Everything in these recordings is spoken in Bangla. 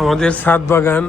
আমাদের সাত বাগান।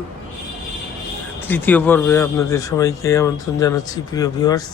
তৃতীয় পর্বে আপনাদের সবাইকে আমন্ত্রণ জানাচ্ছি, প্রিয় ভিউয়ার্স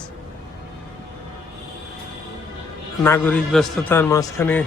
নাগরিক ব্যস্ততার মাঝখানে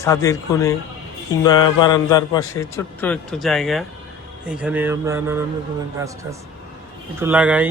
ছাদের কোণে কিংবা বারান্দার পাশে ছোট্ট একটু জায়গা। এইখানে আমরা নানান রকমের গাছ টাছ একটু লাগাই।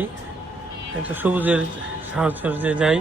একটা সবুজের সাহচর্যে যাই,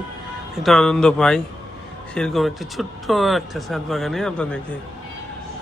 একটু আনন্দ পাই। সেরকম একটা ছোট্ট একটা ছাদ বাগানে আপনাদেরকে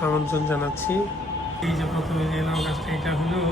আমন্ত্রণ জানাচ্ছি। এই যে প্রথমে যে লাউ গাছটা, এটা হলো,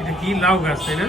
এটা কি লাউ গাছ, তাই না?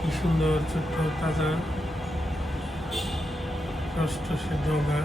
কি সুন্দর ছোট্ট তাজা ষষ্ঠ সে ডগা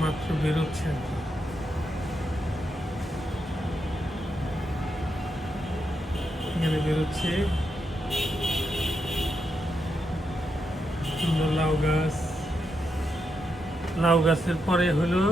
মাত্র বেরোচ্ছে আর কি। এখানে বেরোচ্ছে, সুন্দর লাউ গাছ। লাউ গাছের পরে হলো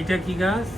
এটা কি গাছ?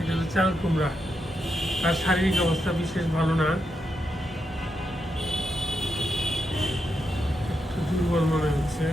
এটা হলো চাল কুমড়া তার শারীরিক অবস্থা বিশেষ ভালো না। একটু দুর্বল মনে হচ্ছে।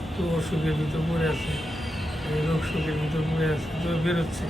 একটু অসুখের ভিতর পড়ে আছে। এই রোগ সুখের ভিতর পড়ে আছে তো বেরোচ্ছে।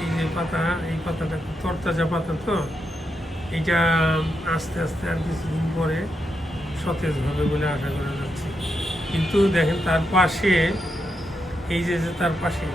এই যে পাতা এই পাতাটা তরতাজা পাতা তো? এটা আস্তে আস্তে আর কিছুদিন পরে সতেজ হবে বলে আশা করা যাচ্ছে। কিন্তু দেখেন তার পাশে, এই যে যে তার পাশে,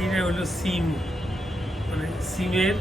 এইটা হলো সিম। মানে সিমের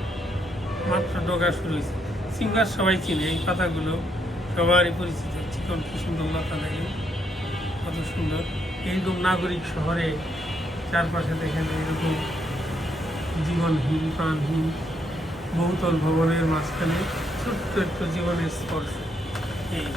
মাত্র ডগা শুরু হয়েছে। সিম গাছ সবাই চিনে, এই পাতাগুলো সবারই পরিচিত। চিকন কি সুন্দর লতা লাগে কত সুন্দর। এইরকম নাগরিক শহরে চারপাশে দেখেন এইরকম জীবনহীন, প্রাণহীন বহুতল ভবনের মাঝখানে ছোট্ট একটু জীবনের স্পর্শ। এই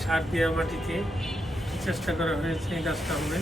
সার দেওয়া মাটিতে চেষ্টা করা হয়েছে এই গাছটা হবে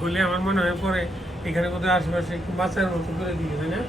হলে আমার মনে হয় পরে এখানে কোথাও আশেপাশে একটু বাঁচার মতো করে দিয়ে তাই না?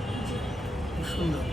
খুব সুন্দর।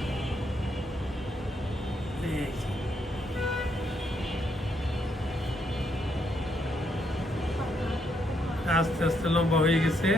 আস্তে আস্তে লম্বা হয়ে গেছে।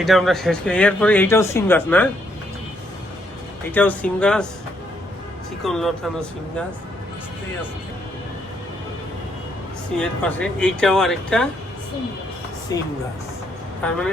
এটা আমরা শেষ করি। এরপরে এইটাও সিম গাছ না? এটাও সিম গাছ। চিকন লতানো সিম গাছ। আস্তে আস্তে। সিমের পাশে এইটাও আরেকটা সিম গাছ। তার মানে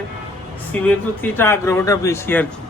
সিমের প্রতি এটা আগ্রহটা বেশি আর কি।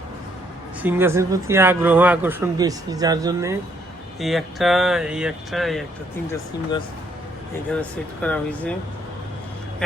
সিম গাছের প্রতি আগ্রহ আকর্ষণ বেশি যার জন্যে এই একটা এই একটা এই একটা তিনটা সিম গাছ এখানে সেট করা হয়েছে।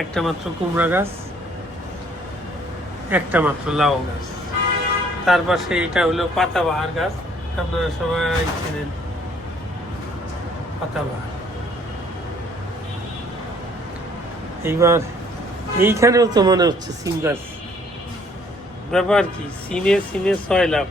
একটা মাত্র কুমড়া গাছ। একটা মাত্র লাউ গাছ। তার পাশে এটা হলো পাতাবাহার গাছ। আপনারা সবাই চেনেন পাতাবাহার। এইবার এইখানেও তো মনে হচ্ছে সিম গাছ। ব্যাপার কি? সিমে সিমে ছয় লাভ।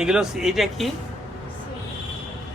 এগুলো এটা কি?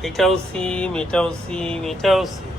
এটাও সিম এটাও সিম এটাও সিম।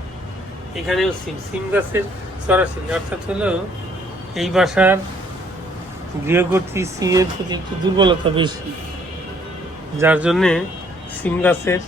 এখানেও সিম। সিম গাছের সরাসরি অর্থাৎ হলো এই বাসার গৃহকর্তী সিমের প্রতি একটু দুর্বলতা বেশি। যার জন্যে সিম গাছের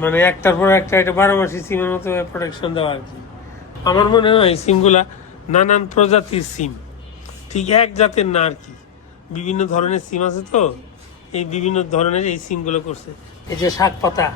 মানে একটার পর একটা এটা বারো মাসি সিমের মতো প্রোটেকশন দেওয়া আর কি। আমার মনে হয় সিমগুলা নানান প্রজাতির সিম, ঠিক এক জাতের না আর কি। বিভিন্ন ধরনের সিম আছে তো, এই বিভিন্ন ধরনের এই সিমগুলো করছে। এই যে শাক পাতা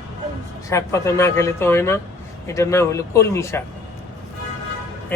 শাক পাতা না খেলে তো হয় না, এটার নাম হলো কলমি শাক।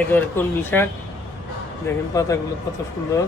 একেবারে কলমি শাক। দেখেন পাতাগুলো কত সুন্দর।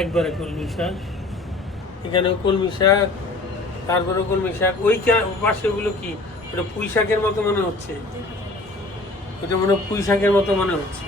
একবারে কলমি শাক। এখানেও কলমি শাক তারপরে কলমি শাক। ওই পাশে ওগুলো কি? ওটা পুঁই শাকের মতো মনে হচ্ছে। ওটা মনে পুঁই শাকের মতো মনে হচ্ছে।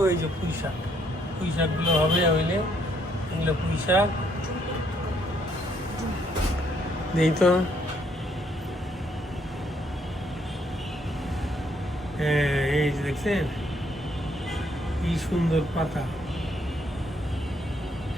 ওই যে পুঁই শাক। পুঁই শাকগুলো হবে হইলে। এগুলো পুঁই শাক। নেই তো। হ্যাঁ এই যে দেখছেন? কি সুন্দর পাতা।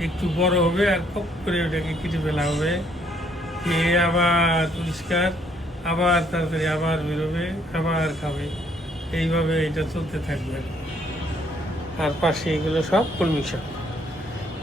একটু বড় হবে আর কপ করে ওটাকে কেটে ফেলা হবে। খেয়ে আবার পরিষ্কার, আবার তাড়াতাড়ি আবার বেরোবে আবার খাবে। এইভাবে এটা চলতে থাকবে। আর আর পাশে এগুলো সব কলমি শাক।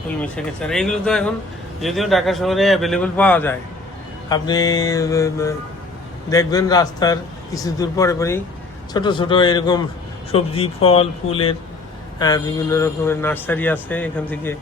কলমি শাকের চারা। এগুলো তো এখন যদিও ঢাকা শহরে অ্যাভেলেবল পাওয়া যায়। আপনি দেখবেন রাস্তার কিছু দূর পরে পরেই ছোট ছোট এরকম সবজি, ফল, ফুলের বিভিন্ন রকমের নার্সারি আছে এখান থেকে।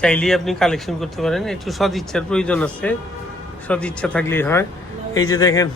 চাইলেই আপনি কালেকশন করতে পারেন। একটু সদিচ্ছার প্রয়োজন আছে। সদিচ্ছা থাকলেই হয়। এই যে দেখেন,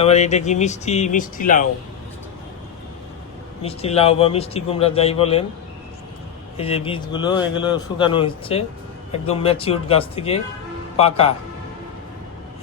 আবার এটা কি মিষ্টি মিষ্টি লাউ? মিষ্টি লাউ বা মিষ্টি কুমড়া যাই বলেন, এই যে বীজগুলো, এগুলো শুকানো হচ্ছে, একদম ম্যাচিউরড গাছ থেকে পাকা।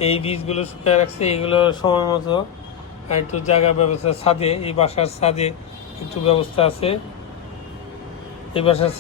এই বীজগুলো শুকিয়ে রাখছে, এগুলো সময় মতো একটু জায়গা ব্যবস্থা, ছাদে, এই বাসার ছাদে একটু ব্যবস্থা আছে। এই বাসার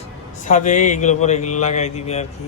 ছাদে এগুলো পরে এগুলো লাগাই দিবে আর কি।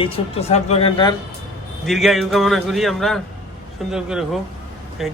এই ছোট্ট ছাদ বাগানটার দীর্ঘায়ু কামনা করি আমরা। সুন্দর করে হোক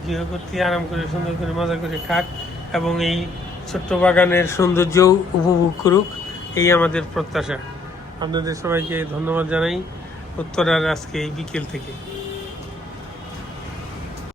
গৃহকর্তী আরাম করে, সুন্দর করে মজা করে খাক এবং এই ছোট্ট বাগানের সৌন্দর্য উপভোগ করুক, এই আমাদের প্রত্যাশা। আপনাদের সবাইকে ধন্যবাদ জানাই উত্তরার আজকে এই বিকেল থেকে।